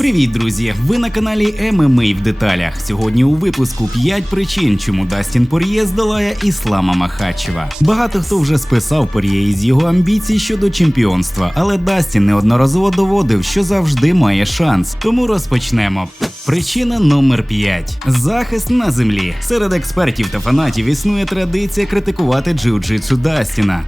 Привіт, друзі! Ви на каналі ММА в деталях. Сьогодні у випуску 5 причин, чому Дастін Пор'є здолає Іслама Махачева. Багато хто вже списав Пор'є із його амбіцій щодо чемпіонства, але Дастін неодноразово доводив, що завжди має шанс. Тому розпочнемо. Причина номер 5. захист на землі. Серед експертів та фанатів існує традиція критикувати джиу-джитсу Дастіна,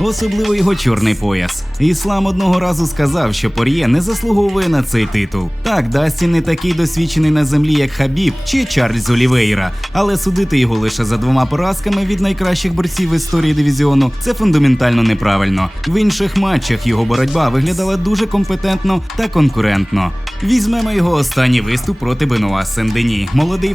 особливо його чорний пояс. Іслам одного разу сказав, що Пор'є не заслуговує на цей титул. Так, Дастін не такий досвідчений на землі, як Хабіб чи Чарльз Олівейра, але судити його лише за двома поразками від найкращих борців в історії дивізіону це фундаментально неправильно. В інших матчах його боротьба виглядала дуже компетентно та конкурентно. Візьмемо його останній виступ проти Бенуа Сен-Дені. Молодий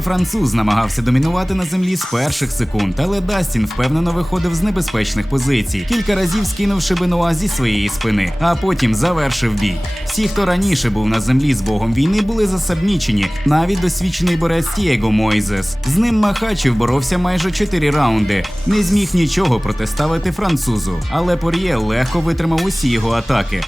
француз намагався домінувати на землі з перших секунд, але Дастін впевнено виходив з небезпечних позицій, кілька разів скинувши Бенуа зі своєї спини, а потім завершив бій. Всі, хто раніше був на землі з богом війни, були засабнічені. Навіть досвідчений борець Тієго Мойзес. З ним Махачев боровся майже 4 раунди. Не зміг нічого протиставити французу, але Пор'є легко витримав усі його атаки.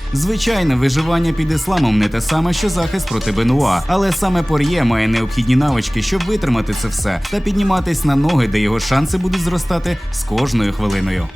Звичайно, виживання під ісламом не те саме, що захист проти Бенуа, але саме Пор'є має необхідні навички, щоб витримати це все та підніматись на ноги, де його шанси будуть зростати з кожною хвилиною.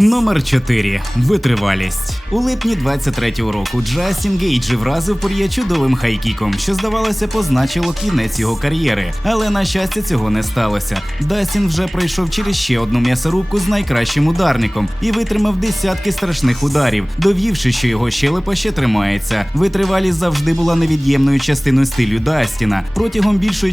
Номер 4. Витривалість. У липні 23-го року Джастін Гейджі вразив Пор'є чудовим хайкіком, що здавалося позначило кінець його кар'єри. Але на щастя цього не сталося. Дастін вже пройшов через ще одну м'ясорубку з найкращим ударником і витримав десятки страшних ударів, довівши, що його щелепа ще тримається. Витривалість завжди була невід'ємною частиною стилю Дастіна. Протягом більшої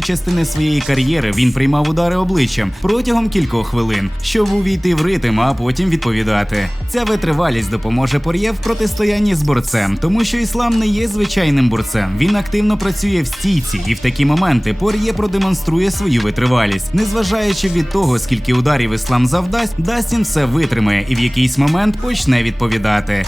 частини своєї кар'єри він приймав удари обличчям протягом кількох хвилин, щоб увійти в ритм, а потім відповідати. Ця витривалість допоможе Пор'є в протистоянні з борцем, тому що іслам не є звичайним борцем. Він активно працює в стійці, і в такі моменти Пор'є продемонструє свою витривалість. Незважаючи від того, скільки ударів іслам завдасть, Дастін все витримає і в якийсь момент почне відповідати.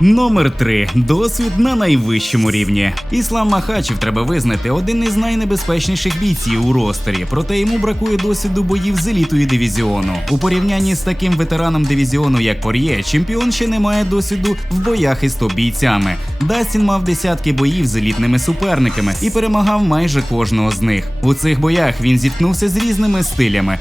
Номер 3. Досвід на найвищому рівні. Іслам Махачев треба визнати один із найнебезпечніших бійців у ростері, проте йому бракує досвіду боїв з елітою дивізіону. У порівнянні з таким ветераном дивізіону, як Пор'є, чемпіон ще не має досвіду в боях із топ-бійцями. Дастін мав десятки боїв з елітними суперниками і перемагав майже кожного з них. У цих боях він зіткнувся з різними стилями,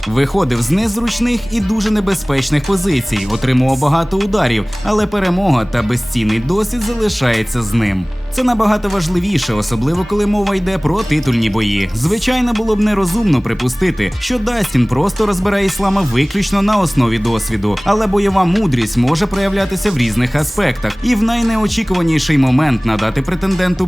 виходив з незручних і дуже небезпечних позицій, отримував багато ударів, але перемога та без безцінний досвід залишається з ним. Це набагато важливіше, особливо коли мова йде про титульні бої. Звичайно, було б нерозумно припустити, що Дастін просто розбирає іслама виключно на основі досвіду, але бойова мудрість може проявлятися в різних аспектах і в найнеочікуваніший момент надати претенденту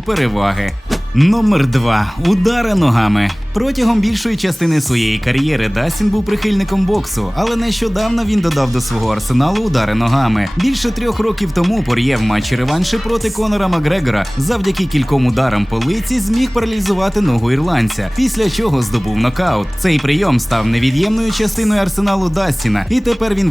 переваги. Номер 2. удари ногами. Протягом більшої частини своєї кар'єри Дастін був прихильником боксу, але нещодавно він додав до свого арсеналу удари ногами. Більше трьох років тому Пор'є в матчі реванші проти Конора Макгрегора завдяки кільком ударам по лиці зміг паралізувати ногу ірландця, після чого здобув нокаут. Цей прийом став невід'ємною частиною арсеналу Дастіна, і тепер він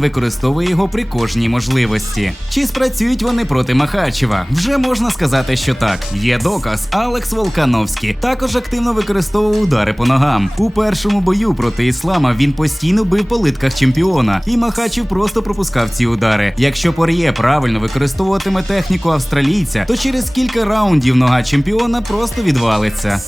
використовує його при кожній можливості. Чи спрацюють вони проти Махачева? Вже можна сказати, що так. Є доказ. Алекс Волкановський також активно використовував удари по ногам. У першому бою проти іслама він постійно бив по литках чемпіона, і Махачів просто пропускав ці удари. Якщо Пор'є правильно використовуватиме техніку австралійця, то через кілька раундів нога чемпіона просто відвалиться.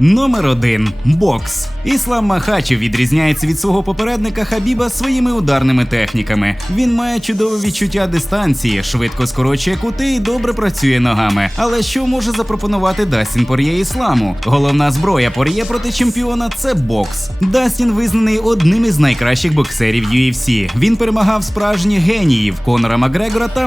Номер один бокс. Іслам Махачев відрізняється від свого попередника Хабіба своїми ударними техніками. Він має чудове відчуття дистанції, швидко скорочує кути і добре працює ногами. Але що може запропонувати Дастін Пор'є Ісламу? Головна зброя Пор'є проти чемпіона це бокс. Дастін визнаний одним із найкращих боксерів UFC. Він перемагав справжніх геніїв Конора Макгрегора та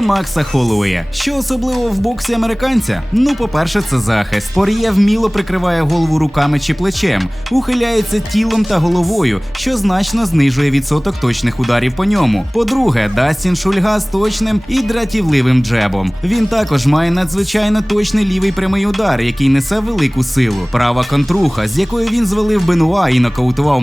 Макса Холлоуя. Що особливо в боксі американця? Ну, по-перше, це захист. Пор'є вміло прикриває голову руками чи плечем, ухиляється тілом та головою, що значно знижує відсоток точних ударів по ньому. По-друге, Дастін шульга з точним і дратівливим джебом. Він також має надзвичайно точний лівий прямий удар, який несе велику силу. Права контруха, з якою він звалив Бенуа і нокаутував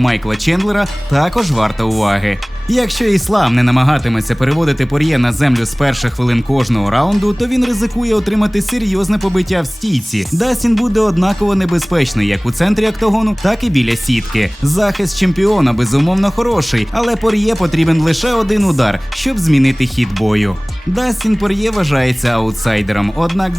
Майкла Чендлера, також варта уваги. Якщо іслам не намагатиметься переводити пор'є на землю з перших хвилин кожного раунду, то він ризикує отримати серйозне побиття в стійці. Дастін буде однаково небезпечний як у центрі октагону, так і біля сітки. Захист чемпіона безумовно хороший, але пор'є потрібен лише один удар, щоб змінити хід бою. Дастін Пор'є вважається аутсайдером, однак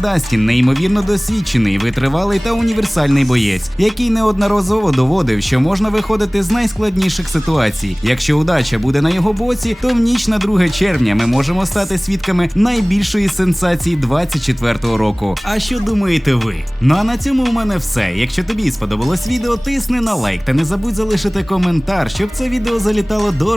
Дастін неймовірно досвідчений, витривалий та універсальний боєць, який неодноразово доводив, що можна виходити з найскладніших ситуацій. Якщо удача буде на його боці, то в ніч на 2 червня ми можемо стати свідками найбільшої сенсації 24-го року. А що думаєте ви? Ну а на цьому у мене все. Якщо тобі сподобалось відео, тисни на лайк та не забудь залишити коментар, щоб це відео залітало до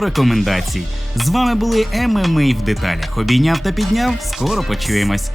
рекомендацій. З вами були ММА в деталях. Обійняв та підняв. Скоро почуємось.